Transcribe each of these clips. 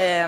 Eh,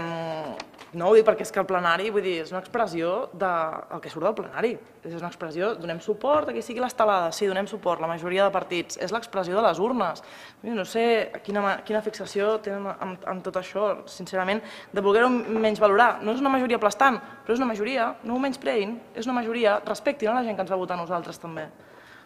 no ho dic perquè és que el plenari, vull dir, és una expressió del que surt del plenari. És una expressió, donem suport a qui sigui l'estelada, sí, donem suport, la majoria de partits. És l'expressió de les urnes. No sé quina, quina fixació tenen amb, amb tot això, sincerament, de voler-ho menys valorar. No és una majoria aplastant, però és una majoria, no ho menys preïn, és una majoria, respectin a la gent que ens va votar a nosaltres també.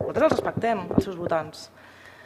Nosaltres els respectem, els seus votants.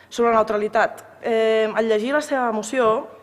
Sobre la neutralitat, eh, al llegir la seva moció,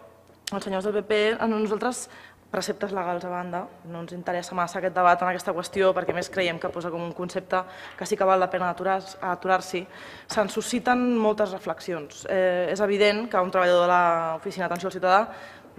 els senyors del PP, a nosaltres preceptes legals a banda, no ens interessa massa aquest debat en aquesta qüestió perquè més creiem que posa com un concepte que sí que val la pena aturar-s'hi, se'n susciten moltes reflexions. Eh, és evident que un treballador de l'Oficina d'Atenció al Ciutadà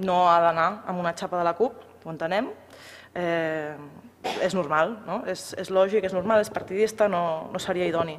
no ha d'anar amb una xapa de la CUP, ho entenem, eh, és normal, no? és, és lògic, és normal, és partidista, no, no seria idoni.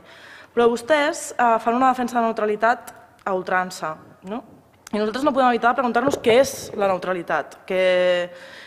Però vostès eh, fan una defensa de neutralitat a ultrança, no? I nosaltres no podem evitar preguntar-nos què és la neutralitat, que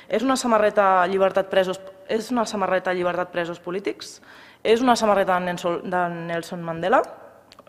és una samarreta llibertat presos, és una samarreta llibertat presos polítics, és una samarreta de Nelson Mandela,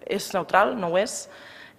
és neutral, no ho és,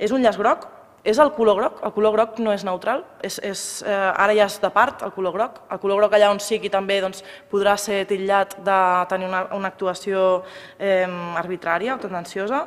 és un llaç groc, és el color groc, el color groc no és neutral, és, és, eh, ara ja és de part el color groc, el color groc allà on sigui també doncs, podrà ser titllat de tenir una, una actuació eh, arbitrària o tendenciosa,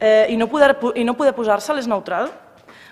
eh, i no poder, i no poder posar-se és neutral,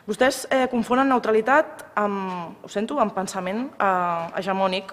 Vostès eh, confonen neutralitat amb, ho sento, amb pensament eh, hegemònic.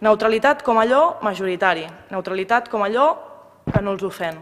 Neutralitat com allò majoritari, neutralitat com allò que no els ofèn.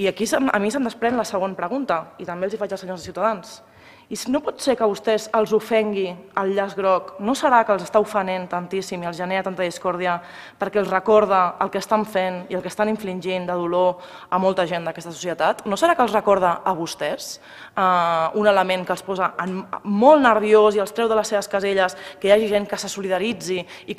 I aquí a mi se'm desprèn la segona pregunta, i també els hi faig als senyors de Ciutadans. I no pot ser que vostès els ofengui el llaç groc, no serà que els està ofenent tantíssim i els genera tanta discòrdia perquè els recorda el que estan fent i el que estan infligint de dolor a molta gent d'aquesta societat? No serà que els recorda a vostès eh, un element que els posa en, molt nerviós i els treu de les seves caselles, que hi hagi gent que se solidaritzi i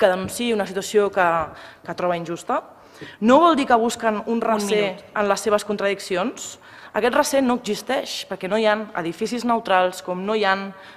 que denunciï una situació que, que troba injusta? No vol dir que busquen un recer en les seves contradiccions? Aquest recer no existeix perquè no hi ha edificis neutrals, com no hi ha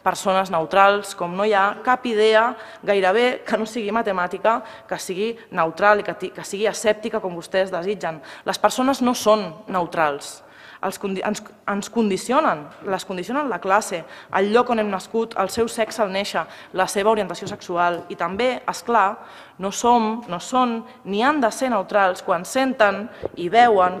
persones neutrals, com no hi ha cap idea gairebé que no sigui matemàtica, que sigui neutral i que, que sigui escèptica com vostès desitgen. Les persones no són neutrals els, ens, ens condicionen, les condicionen la classe, el lloc on hem nascut, el seu sexe al néixer, la seva orientació sexual i també, és clar, no som, no són ni han de ser neutrals quan senten i veuen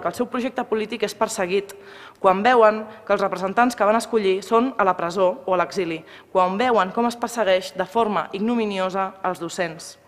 que el seu projecte polític és perseguit, quan veuen que els representants que van escollir són a la presó o a l'exili, quan veuen com es persegueix de forma ignominiosa els docents.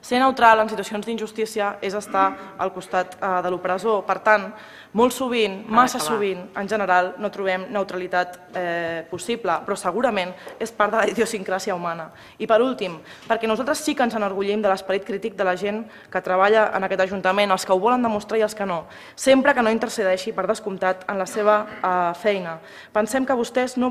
Ser neutral en situacions d'injustícia és estar al costat eh, de l'opressor. Per tant, molt sovint, massa sovint, en general, no trobem neutralitat eh, possible, però segurament és part de la idiosincràsia humana. I per últim, perquè nosaltres sí que ens enorgullim de l'esperit crític de la gent que treballa en aquest Ajuntament, els que ho volen demostrar i els que no, sempre que no intercedeixi per descomptat en la seva eh, feina. Pensem que vostès no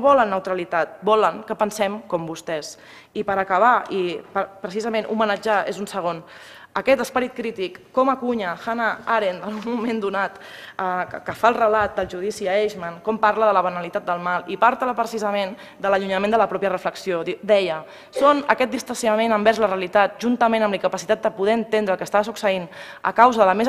volen neutralitat, volen que pensem com vostès. I per acabar, i per, precisament homenatjar és un segon, aquest esperit crític, com acunya Hannah Arendt en un moment donat, eh, que, fa el relat del judici a Eichmann, com parla de la banalitat del mal, i parla precisament de l'allunyament de la pròpia reflexió. Deia, són aquest distanciament envers la realitat, juntament amb la capacitat de poder entendre el que estava succeint a causa de la més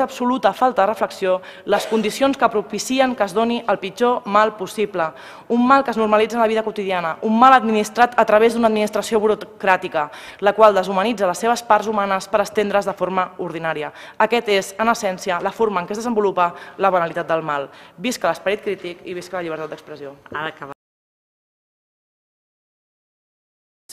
absoluta falta de reflexió, les condicions que propicien que es doni el pitjor mal possible, un mal que es normalitza en la vida quotidiana, un mal administrat a través d'una administració burocràtica, la qual deshumanitza les seves parts humanes per estendre's de forma ordinària. Aquest és, en essència, la forma en què es desenvolupa la banalitat del mal. Visca l'esperit crític i visca la llibertat d'expressió.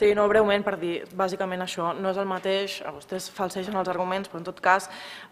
Sí, no, breument per dir, bàsicament això no és el mateix, vostès falsegen els arguments, però en tot cas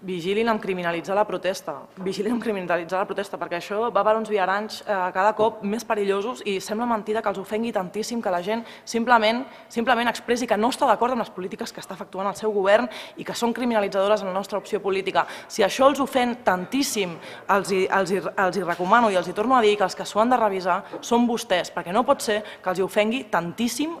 vigilin amb criminalitzar la protesta, vigilin amb criminalitzar la protesta, perquè això va per uns viaranys eh, cada cop més perillosos i sembla mentida que els ofengui tantíssim que la gent simplement simplement expressi que no està d'acord amb les polítiques que està efectuant el seu govern i que són criminalitzadores en la nostra opció política. Si això els ofèn tantíssim, els hi, els hi, els hi recomano i els hi torno a dir que els que s'ho han de revisar són vostès, perquè no pot ser que els hi ofengui tantíssim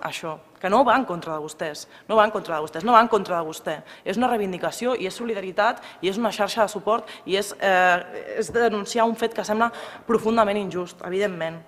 això que no va en contra de vostès, no va en contra de vostès, no va en contra de vostè. És una reivindicació i és solidaritat i és una xarxa de suport i és, eh, és denunciar un fet que sembla profundament injust, evidentment.